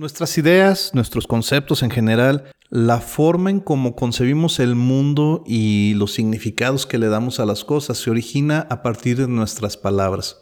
Nuestras ideas, nuestros conceptos en general, la forma en cómo concebimos el mundo y los significados que le damos a las cosas se origina a partir de nuestras palabras,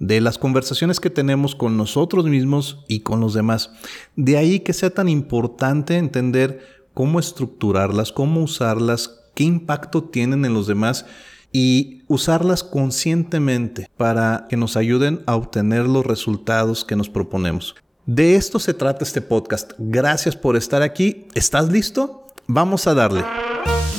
de las conversaciones que tenemos con nosotros mismos y con los demás. De ahí que sea tan importante entender cómo estructurarlas, cómo usarlas, qué impacto tienen en los demás y usarlas conscientemente para que nos ayuden a obtener los resultados que nos proponemos. De esto se trata este podcast. Gracias por estar aquí. ¿Estás listo? Vamos a darle.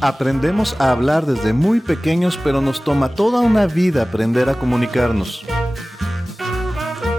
Aprendemos a hablar desde muy pequeños, pero nos toma toda una vida aprender a comunicarnos.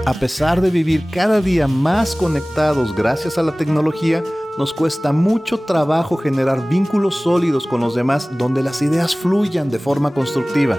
A pesar de vivir cada día más conectados gracias a la tecnología, nos cuesta mucho trabajo generar vínculos sólidos con los demás donde las ideas fluyan de forma constructiva.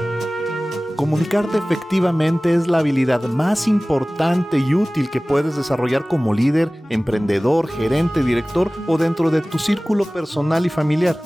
Comunicarte efectivamente es la habilidad más importante y útil que puedes desarrollar como líder, emprendedor, gerente, director o dentro de tu círculo personal y familiar.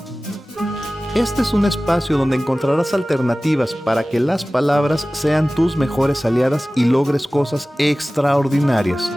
Este es un espacio donde encontrarás alternativas para que las palabras sean tus mejores aliadas y logres cosas extraordinarias.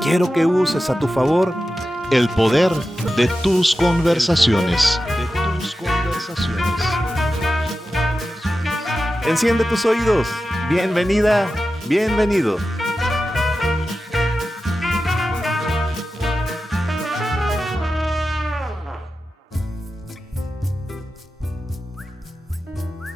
Quiero que uses a tu favor el poder de tus conversaciones. De tus conversaciones. Enciende tus oídos. Bienvenida, bienvenido.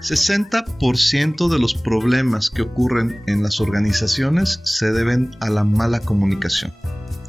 ¿60% de los problemas que ocurren en las organizaciones se deben a la mala comunicación?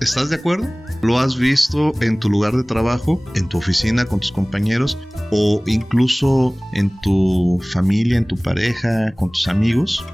¿Estás de acuerdo? ¿Lo has visto en tu lugar de trabajo, en tu oficina con tus compañeros o incluso en tu familia, en tu pareja, con tus amigos?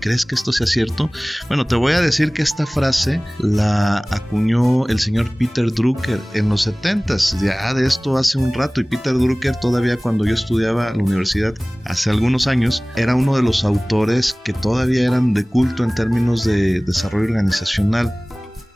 ¿Crees que esto sea cierto? Bueno, te voy a decir que esta frase la acuñó el señor Peter Drucker en los 70s, ya de esto hace un rato, y Peter Drucker todavía cuando yo estudiaba en la universidad hace algunos años, era uno de los autores que todavía eran de culto en términos de desarrollo organizacional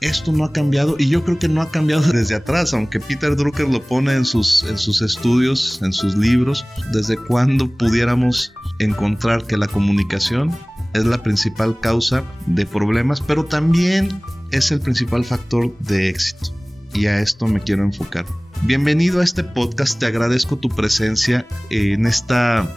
esto no ha cambiado y yo creo que no ha cambiado desde atrás, aunque Peter Drucker lo pone en sus, en sus estudios, en sus libros, desde cuando pudiéramos encontrar que la comunicación es la principal causa de problemas, pero también es el principal factor de éxito. Y a esto me quiero enfocar. Bienvenido a este podcast, te agradezco tu presencia en esta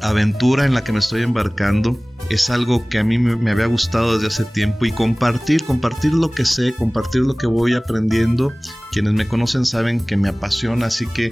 aventura en la que me estoy embarcando es algo que a mí me, había gustado desde hace tiempo y compartir, compartir lo que sé, compartir lo que voy aprendiendo. Quienes me conocen saben que me apasiona, así que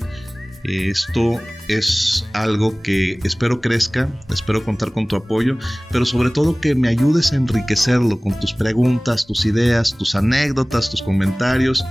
eh, esto es algo que espero crezca, espero contar con tu apoyo, pero sobre todo que me ayudes a enriquecerlo con tus preguntas, tus ideas, tus anécdotas, tus comentarios.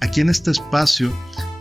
Aquí en este espacio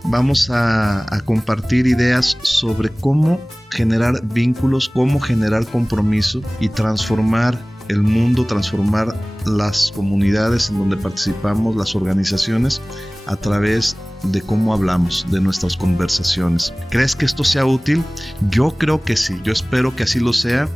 vamos a, compartir ideas sobre cómo generar vínculos, cómo generar compromiso y transformar el mundo, transformar las comunidades en donde participamos, las organizaciones, a través de cómo hablamos, de nuestras conversaciones. ¿Crees que esto sea útil? Yo creo que sí, yo espero que así lo sea.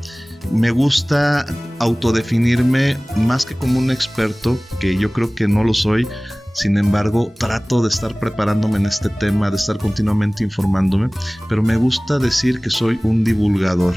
Me gusta autodefinirme más que como un experto, que yo creo que no lo soy, sin embargo, trato de estar preparándome en este tema, de estar continuamente informándome, pero me gusta decir que soy un divulgador.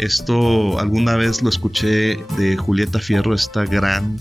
Esto alguna vez lo escuché de Julieta Fierro, esta gran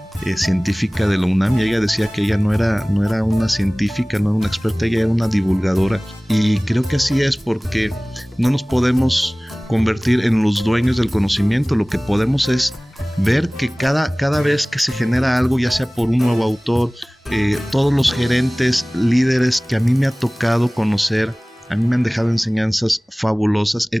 eh, científica de la UNAM y ella decía que ella no era, no era una científica, no era una experta, ella era una divulgadora. Y creo que así es porque no nos podemos convertir en los dueños del conocimiento, lo que podemos es ver que cada, cada vez que se genera algo, ya sea por un nuevo autor, eh, todos los gerentes, líderes que a mí me ha tocado conocer, a mí me han dejado enseñanzas fabulosas. He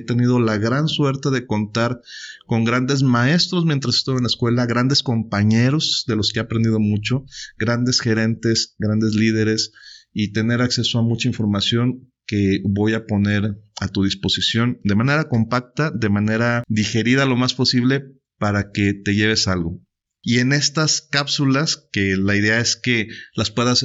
tenido la gran suerte de contar con grandes maestros mientras estuve en la escuela, grandes compañeros de los que he aprendido mucho, grandes gerentes, grandes líderes y tener acceso a mucha información que voy a poner a tu disposición de manera compacta, de manera digerida lo más posible para que te lleves algo. Y en estas cápsulas, que la idea es que las puedas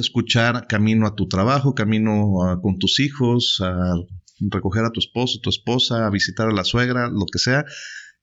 escuchar camino a tu trabajo, camino con tus hijos, a recoger a tu esposo, tu esposa, a visitar a la suegra, lo que sea,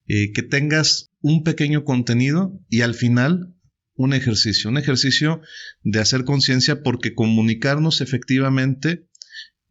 eh, que tengas un pequeño contenido y al final un ejercicio, un ejercicio de hacer conciencia porque comunicarnos efectivamente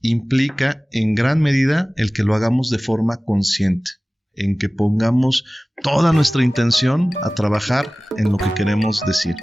implica en gran medida el que lo hagamos de forma consciente. En que pongamos toda nuestra intención a trabajar en lo que queremos decir.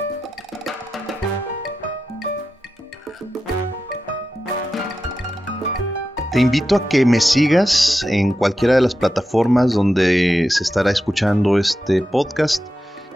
Te invito a que me sigas en cualquiera de las plataformas donde se estará escuchando este podcast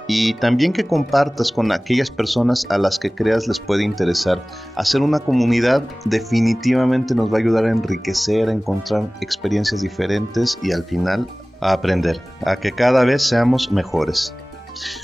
y también que compartas con aquellas personas a las que creas les puede interesar. Hacer una comunidad definitivamente nos va a ayudar a enriquecer, a encontrar experiencias diferentes y al final a aprender, a que cada vez seamos mejores.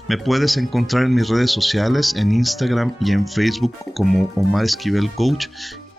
Me puedes encontrar en mis redes sociales, en Instagram y en Facebook como Omar Esquivel Coach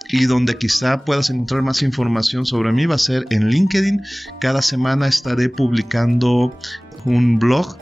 y donde quizá puedas encontrar más información sobre mí va a ser en LinkedIn. Cada semana estaré publicando un blog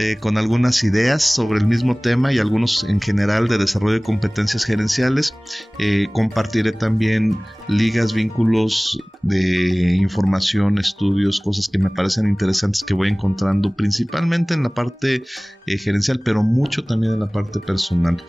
eh, con algunas ideas sobre el mismo tema y algunos en general de desarrollo de competencias gerenciales. Eh, compartiré también ligas, vínculos de información, estudios, cosas que me parecen interesantes que voy encontrando principalmente en la parte eh, gerencial, pero mucho también en la parte personal.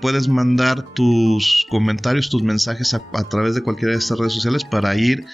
Puedes mandar tus comentarios, tus mensajes a, través de cualquiera de estas redes sociales para ir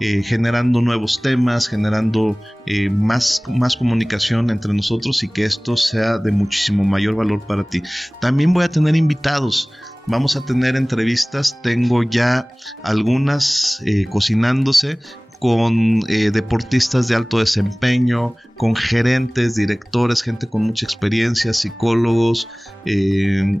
eh, generando nuevos temas, generando eh, más, más comunicación entre nosotros y que esto sea de muchísimo mayor valor para ti. También voy a tener invitados. Vamos a tener entrevistas, tengo ya algunas eh, cocinándose con eh, deportistas de alto desempeño, con gerentes, directores, gente con mucha experiencia, psicólogos, eh,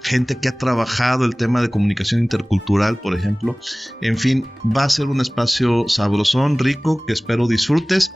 gente que ha trabajado el tema de comunicación intercultural, por ejemplo. En fin, va a ser un espacio sabrosón, rico, que espero disfrutes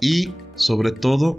y sobre todo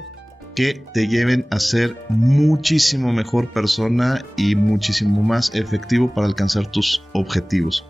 que te lleven a ser muchísimo mejor persona y muchísimo más efectivo para alcanzar tus objetivos.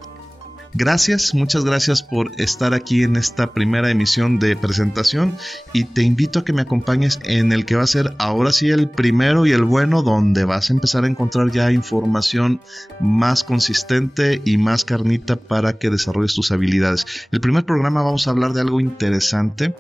Gracias, muchas gracias por estar aquí en esta primera emisión de presentación y te invito a que me acompañes en el que va a ser ahora sí el primero y el bueno donde vas a empezar a encontrar ya información más consistente y más carnita para que desarrolles tus habilidades. El primer programa vamos a hablar de algo interesante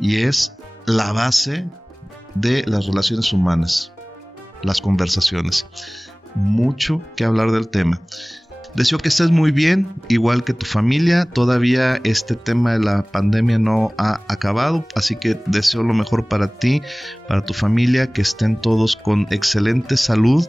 y es la base de las relaciones humanas, las conversaciones. Mucho que hablar del tema. Deseo que estés muy bien, igual que tu familia. Todavía este tema de la pandemia no ha acabado, así que deseo lo mejor para ti, para tu familia, que estén todos con excelente salud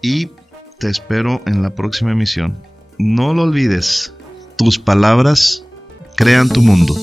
y te espero en la próxima emisión. No lo olvides, tus palabras crean tu mundo.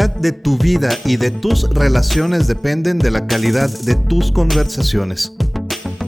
Calidad de tu vida y de tus relaciones dependen de la calidad de tus conversaciones.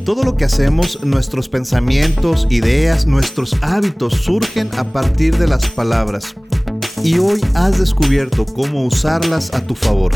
Todo lo que hacemos, nuestros pensamientos, ideas, nuestros hábitos surgen a partir de las palabras. Y hoy has descubierto cómo usarlas a tu favor.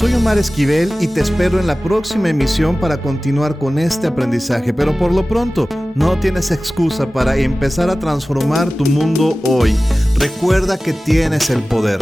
Soy Omar Esquivel y te espero en la próxima emisión para continuar con este aprendizaje, pero por lo pronto no tienes excusa para empezar a transformar tu mundo hoy. Recuerda que tienes el poder,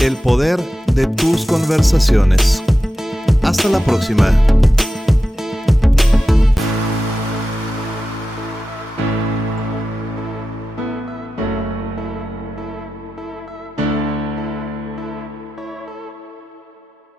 el poder de tus conversaciones. Hasta la próxima.